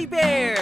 Cozy Bear!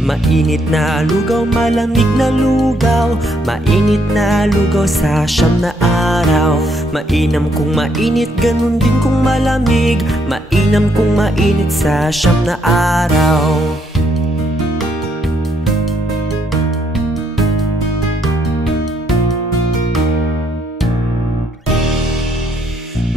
Mainit na lugaw, malamig na lugaw. Mainit na lugaw sa siyam na araw. Mainam kung mainit, ganun din kung malamig Mainam kung mainit sa siyam na araw.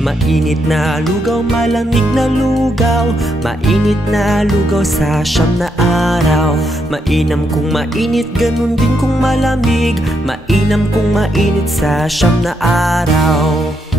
Mainit na lugaw, malamig na lugaw. Mainit na lugaw sa siyam na araw. Mainam kung mainit, ganun din kung malamig. Mainam kung mainit sa siyam na araw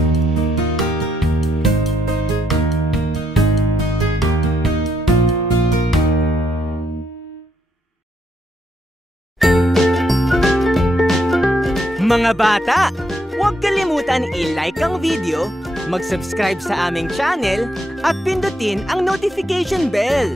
Mga bata, huwag kalimutan i-like ang video, mag-subscribe sa aming channel, at pindutin ang notification bell.